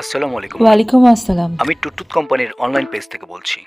আসসালামু আলাইকুম। ওয়ালাইকুম আসসালাম। আমি টুটুত কোম্পানির অনলাইন পেজ থেকে বলছি।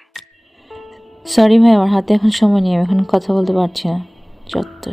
সরি ভাই আমার হাতে এখন সময় নেই আমি এখন কথা বলতে পারছি না। যত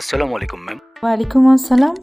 আসসালামু আলাইকুম ম্যাম ওয়ালাইকুম আসসালাম।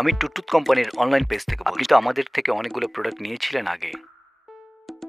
আমি টুটুত কোম্পানির অনলাইন পেজ থেকে বলছি। তো আমাদের থেকে অনেকগুলো প্রোডাক্ট নিয়েছিলেন আগে।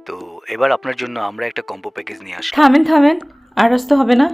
তো এবার আপনার জন্য আমরা একটা কম্বো প্যাকেজ নিয়ে আসলাম থামেন থামেন। আর আসতে হবে না।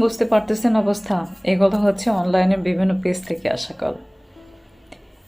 বুঝতে পারতেছেন অবস্থা। এগুলো হচ্ছে অনলাইনের বিভিন্ন পেজ থেকে আসা কল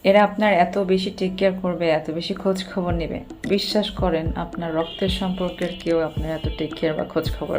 এরা আপনার এত বেশি টেক কেয়ার করবে এত বেশি খোঁজ খবর নেবে। বিশ্বাস করেন আপনার রক্তের সম্পর্কের কেউ আপনার এত টেক কেয়ার বা খোঁজ খবর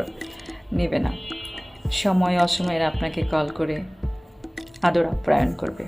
নেবে না। সময় অসময়ে এরা আপনাকে কল করে আদর আপ্যায়ন করবে।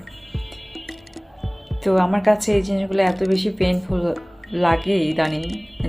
তো আমার কাছে এই জিনিসগুলো এত বেশি পেইনফুল লাগে ইদানিং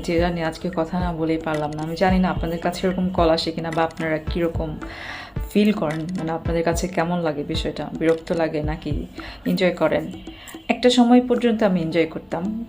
যে জানি আজকে কথা না বলেই পারলাম না। আমি জানি না আপনাদের কাছে এরকম কল আসে কিনা বা আপনারা কীরকম ফিল করেন মানে আপনাদের কাছে কেমন লাগে বিষয়টা? বিরক্ত লাগে নাকি? এনজয় করেন। একটা সময় পর্যন্ত আমি এনজয় করতাম।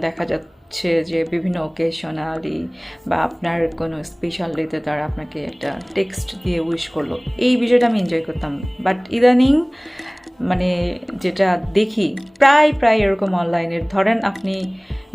দেখা যাচ্ছে যে বিভিন্ন ওকেশনালি বা আপনার কোনো স্পেশাল ডেতে তারা আপনাকে একটা টেক্সট দিয়ে উইশ করল। এই বিষয়টা আমি এনজয় করতাম। বাট ইদানিং মানে যেটা দেখি, প্রায় প্রায় এরকম অনলাইনের ধরেন আপনি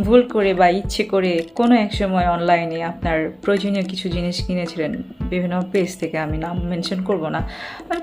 ভুল করে বা ইচ্ছে করে কোনো এক সময় অনলাইনে আপনার প্রয়োজনীয় কিছু জিনিস কিনেছিলেন, বিভিন্ন পেজ থেকে আমি নাম মেনশন করব না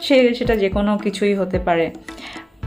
সে, সেটা যে কোনো কিছুই হতে পারে।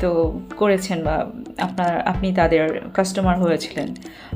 তো করেছেন বা আপনার, আপনি তাদের কাস্টমার হয়েছিলেন।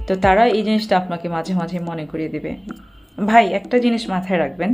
তো তারা এই জিনিসটা আপনাকে মাঝে মাঝে মনে করিয়ে দেবে। ভাই, একটা জিনিস মাথায় রাখবেন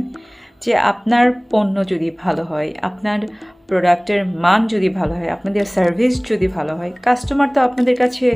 যে আপনার পণ্য যদি ভালো হয়, আপনার প্রোডাক্টের মান যদি ভালো হয়, আপনাদের সার্ভিস যদি ভালো হয় কাস্টমার তো আপনাদের কাছে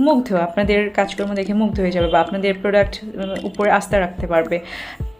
মুগ্ধ, আপনাদের কাজকর্ম দেখে মুগ্ধ হয়ে যাবে বা আপনাদের প্রোডাক্ট উপরে আস্থা রাখতে পারবে।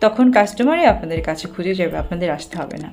তখন কাস্টমারই আপনাদের কাছে খুঁজে যাবে, আপনাদের আসতে হবে না।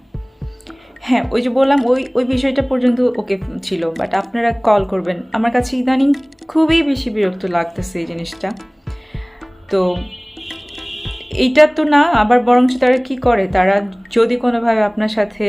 হ্যাঁ ওই যে বললাম, ওই ওই বিষয়টা পর্যন্ত ওকে ছিল বাট আপনারা কল করবেন। আমার কাছে ইদানিং খুবই বেশি বিরক্ত লাগতেছে এই জিনিসটা। তো এইটা তো না, আবার বরঞ্চ তারা কি করে? তারা যদি কোনোভাবে আপনার সাথে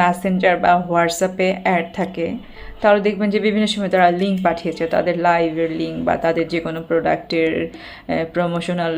ম্যাসেঞ্জার বা হোয়াটসঅ্যাপে অ্যাড থাকে, তাহলে দেখবেন যে বিভিন্ন সময় তারা লিঙ্ক পাঠিয়েছে, তাদের লাইভের লিঙ্ক বা তাদের যে কোনো প্রোডাক্টের প্রমোশনাল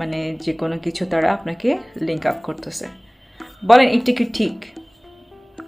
মানে যে কোনো কিছু তারা আপনাকে লিঙ্ক আপ করতেছে। বলেন এটা কি ঠিক?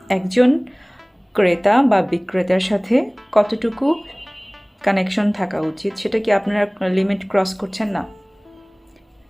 একজন ক্রেতা বা বিক্রেতার সাথে কতটুকু কানেকশন থাকা উচিত? সেটা কি আপনারা লিমিট ক্রস করছেন? না।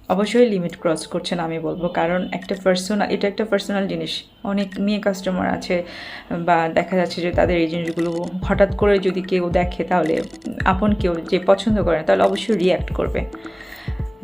অবশ্যই লিমিট ক্রস করছেন আমি বলব। কারণ একটা পার্সোনাল এটা একটা পার্সোনাল জিনিস। অনেক মেয়ে কাস্টমার আছে বা দেখা যাচ্ছে যে তাদের এই জিনিসগুলো হঠাৎ করে যদি কেউ দেখে তাহলে আপন কেউ যে পছন্দ করে তাহলে অবশ্যই রিয়্যাক্ট করবে।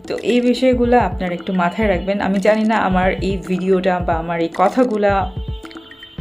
তো এই বিষয়গুলো আপনারা একটু মাথায় রাখবেন। আমি জানি না আমার এই ভিডিওটা বা আমার এই কথাগুলা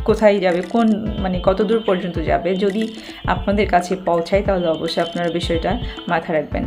কোথায় যাবে, কোন মানে কত দূর পর্যন্ত যাবে, যদি আপনাদের কাছে পৌঁছায় তাহলে অবশ্যই আপনারা বিষয়টা মাথায় রাখবেন।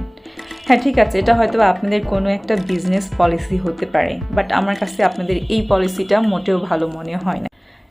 হ্যাঁ ঠিক আছে, এটা হয়তো আপনাদের কোনো একটা বিজনেস পলিসি হতে পারে বাট আমার কাছে আপনাদের এই পলিসিটা মোটেও ভালো মনে হয় না।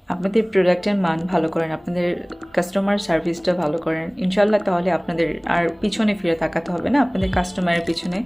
আপনাদের প্রোডাক্টের মান ভালো করেন, আপনাদের কাস্টমার সার্ভিসটা ভালো করেন ইনশাল্লাহ তাহলে আপনাদের আর পিছনে ফিরে তাকাতে হবে না, আপনাদের কাস্টমারের পিছনে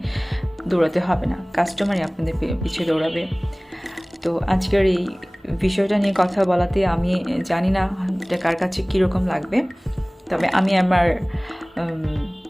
দৌড়াতে হবে না কাস্টমারই আপনাদের পি- পিছে দৌড়াবে। তো আজকের এই বিষয়টা নিয়ে কথা বলাতে আমি জানি না এটা কার কাছে কীরকম লাগবে। তবে আমি আমার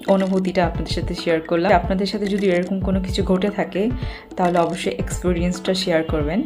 অনুভূতিটা আপনাদের সাথে শেয়ার করলাম। আপনাদের সাথে যদি এরকম কোনো কিছু ঘটে থাকে, তাহলে অবশ্যই এক্সপিরিয়েন্সটা শেয়ার করবেন।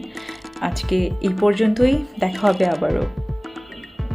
আজকে এই পর্যন্তই, দেখা হবে আবারও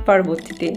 পরবর্তীতে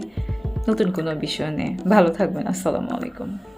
নতুন কোনো বিষয় নিয়ে। ভালো থাকবেন, আসসালামু আলাইকুম।